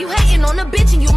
you hating on a bitch and you